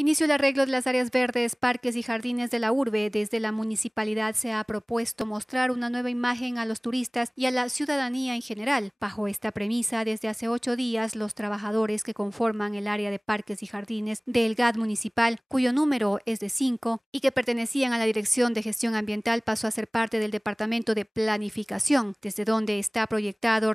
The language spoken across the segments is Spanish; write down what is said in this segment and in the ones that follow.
Inicio el arreglo de las áreas verdes, parques y jardines de la urbe. Desde la municipalidad se ha propuesto mostrar una nueva imagen a los turistas y a la ciudadanía en general. Bajo esta premisa, desde hace ocho días, los trabajadores que conforman el área de parques y jardines del GAD municipal, cuyo número es de cinco y que pertenecían a la Dirección de Gestión Ambiental, pasó a ser parte del Departamento de Planificación, desde donde está proyectado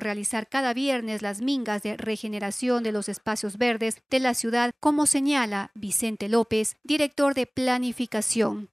realizar cada viernes las mingas de regeneración de los espacios verdes de la ciudad, como señala Vicente López, director de Planificación.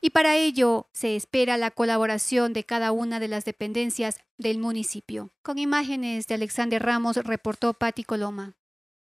Y para ello se espera la colaboración de cada una de las dependencias del municipio. Con imágenes de Alexander Ramos reportó Patti Coloma.